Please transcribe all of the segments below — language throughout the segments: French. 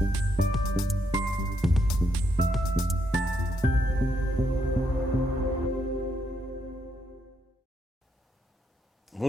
Bye.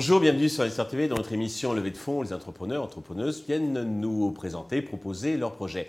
Bonjour, bienvenue sur Star TV. Dans notre émission Levée de fonds, les entrepreneurs, entrepreneuses viennent nous présenter, proposer leurs projets.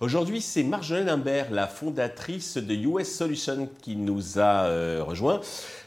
Aujourd'hui, c'est Marjolaine Imbert, la fondatrice de US Solutions, qui nous a euh, rejoint.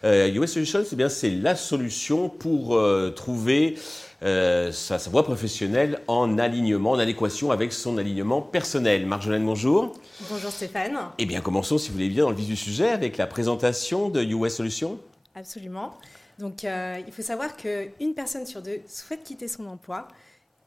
Euh, US Solutions, c'est bien, c'est la solution pour euh, trouver sa, sa, voie professionnelle en alignement, en adéquation avec son alignement personnel. Marjolaine, bonjour. Bonjour Stéphane. Eh bien, commençons, si vous voulez bien, dans le vif du sujet avec la présentation de US Solutions. Absolument. Donc, euh, il faut savoir qu'une personne sur deux souhaite quitter son emploi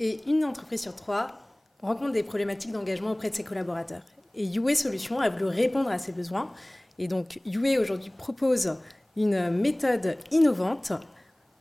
et une entreprise sur trois rencontre des problématiques d'engagement auprès de ses collaborateurs. Et UA Solutions a voulu répondre à ces besoins. Et donc, UA aujourd'hui propose une méthode innovante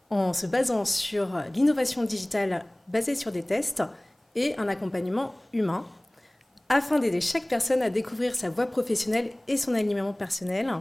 en se basant sur l'innovation digitale basée sur des tests et un accompagnement humain afin d'aider chaque personne à découvrir sa voie professionnelle et son alignement personnel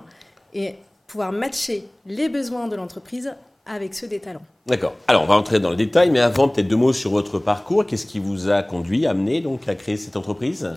pouvoir matcher les besoins de l'entreprise avec ceux des talents. D'accord. Alors, on va entrer dans le détail, mais avant, peut-être deux mots sur votre parcours. Qu'est-ce qui vous a conduit, amené donc à créer cette entreprise?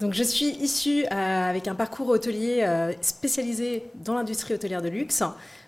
Donc, je suis issue euh, avec un parcours hôtelier euh, spécialisé dans l'industrie hôtelière de luxe,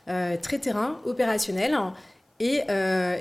euh, très terrain, opérationnel, et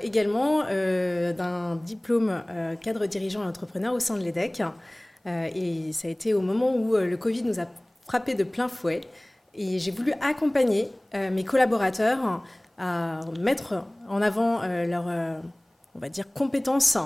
également d'un diplôme cadre dirigeant et entrepreneur au sein de l'EDEC. et ça a été au moment où le Covid nous a frappé de plein fouet. Et j'ai voulu accompagner euh, mes collaborateurs à mettre en avant euh, leurs, euh, on va dire, compétences,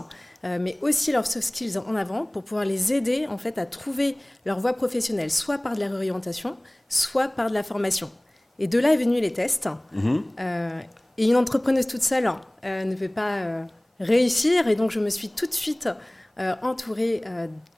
mais aussi leurs soft skills en avant pour pouvoir les aider en fait à trouver leur voie professionnelle, soit par de la réorientation, soit par de la formation. Et de là est venu les tests. Mhm. et une entrepreneuse toute seule ne peut pas réussir, et donc je me suis tout de suite entourée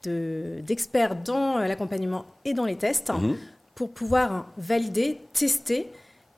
d'experts dans l'accompagnement et dans les tests. Mhm pour pouvoir valider, tester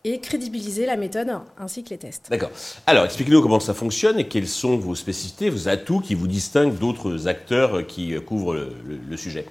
et crédibiliser la méthode ainsi que les tests. D'accord. Alors, expliquez-nous comment ça fonctionne et quelles sont vos spécificités, vos atouts qui vous distinguent d'autres acteurs qui couvrent le, sujet.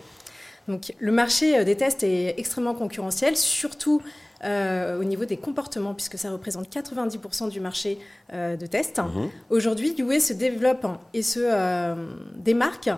Donc, le marché des tests est extrêmement concurrentiel, surtout euh, au niveau des comportements, puisque ça représente 90% du marché euh, de tests. Mhm. Aujourd'hui, UA se développe et se euh, démarque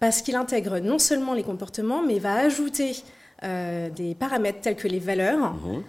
parce qu'il intègre non seulement les comportements, mais va ajouter euh, des paramètres tels que les valeurs, mhm.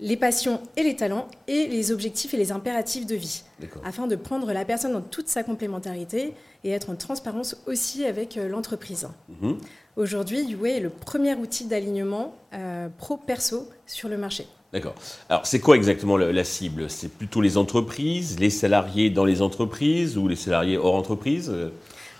les passions et les talents, et les objectifs et les impératifs de vie, afin de prendre la personne dans toute sa complémentarité et être en transparence aussi avec euh, l'entreprise. Mhm. Aujourd'hui, UA est le premier outil d'alignement euh, pro-perso sur le marché. D'accord. Alors, c'est quoi exactement la cible? C'est plutôt les entreprises, les salariés dans les entreprises ou les salariés hors entreprise?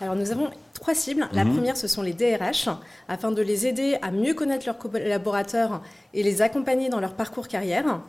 Alors nous avons trois cibles. La mhm. première, ce sont les DRH, afin de les aider à mieux connaître leurs collaborateurs et les accompagner dans leur parcours carrière.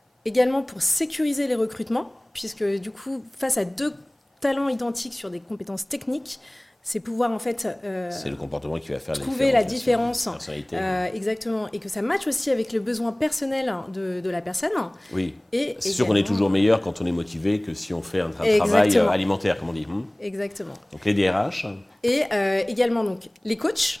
Également pour sécuriser les recrutements, puisque du coup, face à deux talents identiques sur des compétences techniques, c'est pouvoir en fait euh, c'est le comportement qui va faire trouver la différence, euh, exactement. Et que ça matche aussi avec le besoin personnel de, de la personne. Oui. Et c'est sûr qu'on est toujours meilleur quand on est motivé que si on fait un travail euh, alimentaire comme on dit. Hmm. exactement. Donc les DRH et également donc les coachs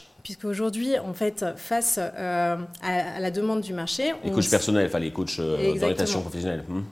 puisque aujourd'hui, en fait, face à, la demande du marché, les coachs personnels, enfin les coachs d'orientation professionnelle, hmm.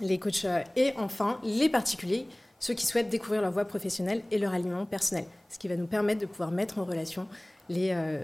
les coachs et enfin les particuliers ceux qui souhaitent découvrir leur voie professionnelle et leur aliment personnel, ce qui va nous permettre de pouvoir mettre en relation les euh,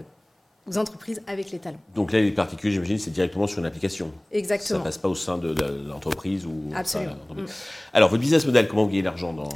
entreprises avec les talents. Donc là, les particuliers, j'imagine, c'est directement sur une application. Exactement. Ça ne passe pas au sein de, l'entreprise ou. Absolument. Mm. Alors, votre business model, comment vous gagnez l'argent dans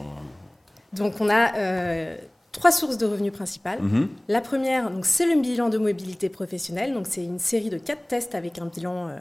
Donc, on a euh, trois sources de revenus principales. Mm-hmm. La première, donc, c'est le bilan de mobilité professionnelle. Donc, c'est une série de quatre tests avec un bilan euh,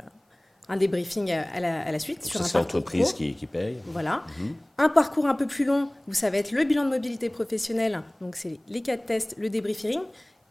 un débriefing à la, à la suite. sur c'est l'entreprise qui, qui, paye. Voilà. Mhm. Un parcours un peu plus long où ça va être le bilan de mobilité professionnelle, donc c'est les quatre tests, le débriefing,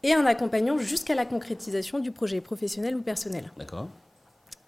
et un accompagnant jusqu'à la concrétisation du projet professionnel ou personnel. D'accord.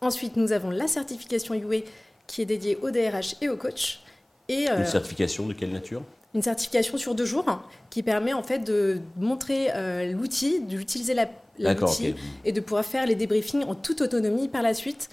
Ensuite, nous avons la certification UA qui est dédiée au DRH et au coach. Et, euh, Une certification de quelle nature? une certification sur deux jours qui permet en fait de montrer euh, l'outil, d'utiliser l'outil et de pouvoir faire les débriefings en toute autonomie par la suite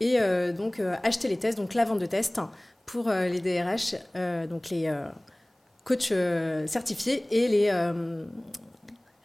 et euh, donc euh, acheter les tests, donc la vente de tests pour euh, les DRH, donc les coachs certifiés et les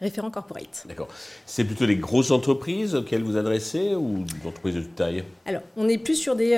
référent corporate. D'accord. C'est plutôt les grosses entreprises auxquelles vous adressez ou des entreprises de toute taille? Alors, on est plus sur des,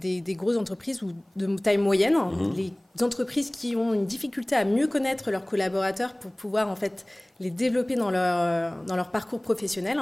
des, grosses entreprises ou de taille moyenne. Mhm. Les entreprises qui ont une difficulté à mieux connaître leurs collaborateurs pour pouvoir en fait les développer dans leur, dans leur parcours professionnel.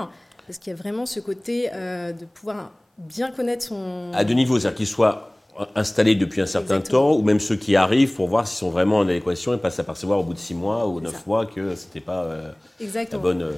Parce qu'il y a vraiment ce côté de pouvoir bien connaître son... À deux niveaux, c'est-à-dire qu'ils soient installés depuis un certain temps, ou même ceux qui arrivent pour voir s'ils sont vraiment en adéquation et pas s'apercevoir au bout de six mois ou neuf mois que c'était pas euh, la bonne. Euh,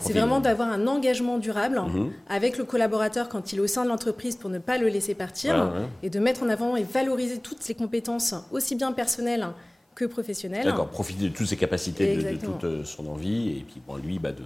c'est vraiment d'avoir un engagement durable mhm. avec le collaborateur quand il est au sein de l'entreprise pour ne pas le laisser partir et de mettre en avant et valoriser toutes ses compétences aussi bien personnelles que professionnelles. D'accord, profiter de toutes ses capacités, de, toute euh, son envie et puis bon, lui bah, de,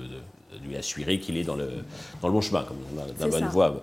lui assurer qu'il est dans le, dans le bon chemin, comme dans la bonne voie.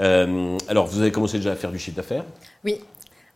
Euh, alors, vous avez commencé déjà à faire du chiffre d'affaires? Oui.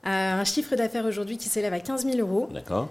un chiffre d'affaires aujourd'hui qui s'élève à 15 000 euros. D'accord.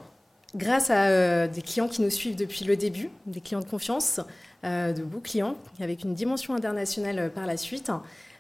Grâce à euh, des clients qui nous suivent depuis le début, des clients de confiance, euh, de beaux clients, avec une dimension internationale par la suite.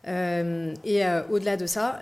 et au-delà de ça,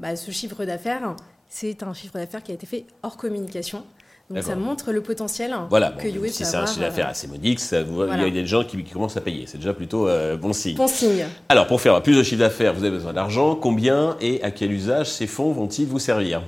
bah, ce chiffre d'affaires, c'est un chiffre d'affaires qui a été fait hors communication. Donc ça montre le potentiel voilà, que bon, Si c'est un chiffre d'affaires euh, assez modique, il y a des gens qui, commencent à payer. C'est déjà plutôt euh, bon signe. Bon signe. Alors pour faire plus de chiffre d'affaires, vous avez besoin d'argent. Combien et à quel usage ces fonds vont-ils vous servir?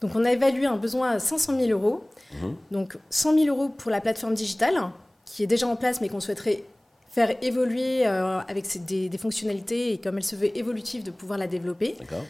Donc on a évalué un besoin à 500 000 euros. Mhm. Donc 100 000 euros pour la plateforme digitale, qui est déjà en place mais qu'on souhaiterait faire évoluer euh, avec des, des, fonctionnalités et comme elle se veut évolutive de pouvoir la développer. D'accord.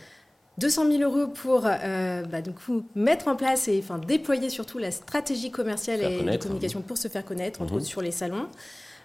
200 000 euros pour euh, bah, du coup, mettre en place et enfin, déployer surtout la stratégie commerciale et de communication pour se faire connaître, entre mhm. autres sur les salons.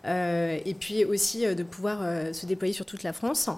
Euh, et puis aussi euh, de pouvoir se déployer sur toute la France.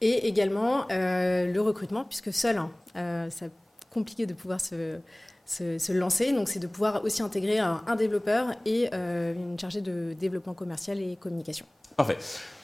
Et également le recrutement, puisque seul, hein, c'est compliqué de pouvoir se, se, lancer. Donc c'est de pouvoir aussi intégrer un, un développeur et une chargée de développement commercial et communication. Parfait.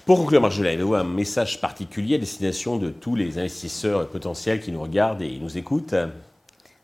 Pour conclure, Marjorie, avez-vous un message particulier à destination de tous les investisseurs potentiels qui nous regardent et nous écoutent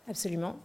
Absolument.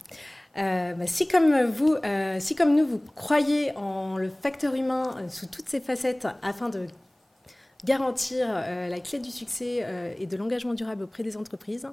Euh, bah, si, comme vous, euh, si comme nous, vous croyez en le facteur humain euh, sous toutes ses facettes afin de garantir la clé du succès et de l'engagement durable auprès des entreprises,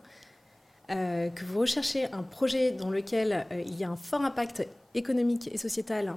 que vous recherchez un projet dans lequel il y a un fort impact économique et sociétal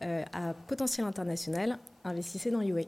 à potentiel international, investissez dans UA.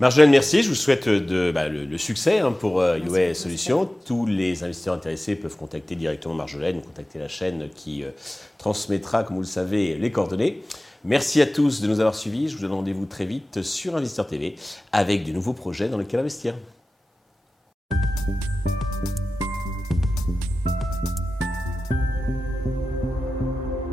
Marjolaine, merci. Je vous souhaite de, bah, le, succès hein, pour euh, UA Solutions. Tous les investisseurs intéressés peuvent contacter directement Marjolaine ou contacter la chaîne qui euh, transmettra, comme vous le savez, les coordonnées. Merci à tous de nous avoir suivis. Je vous donne rendez-vous très vite sur Investisseur TV avec de nouveaux projets dans lesquels investir.